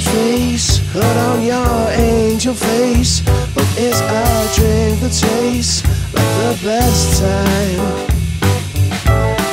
face, put on your angel face. But is our drink the taste like the best time?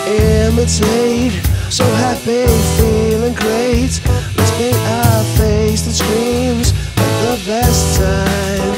Imitate, so happy, feeling great. Let's paint our face that screams like the best time,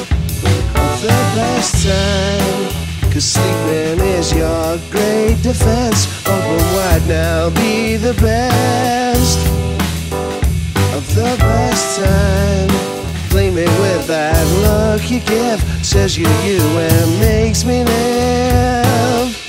the best time. Cause sleeping is your great defense. Open wide now, be the best of the best. You give. Says you're you and makes me live.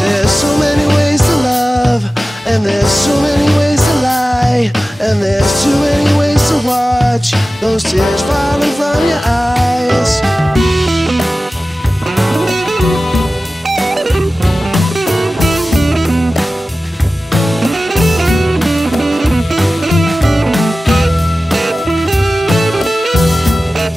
There's so many ways to love, and there's so many ways to lie, and there's too many ways to watch those tears falling from your eyes.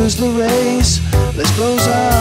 Lose the race. Let's close our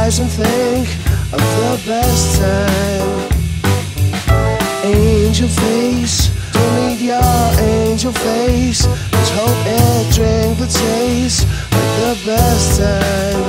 eyes and think of the best time. Angel face, don't need your angel face. Just hope it drink the taste like the best time.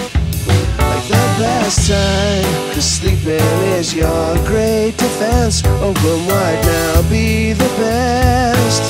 Like the best time. Cause sleeping is your great defense. Open wide now, be the best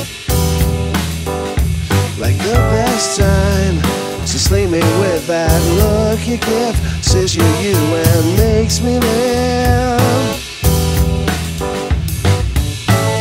like the best time. So slay me with that look you give. Says you're you and makes me live.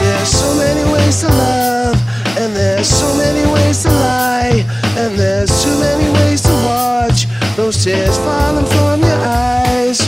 There's so many ways to love, and there's so many ways to lie, and there's too many ways to watch those tears falling from your eyes.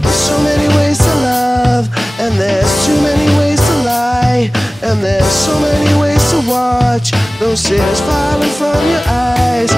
There's so many ways to love, and there's too many ways to lie, and there's so many ways to watch those tears falling from your eyes,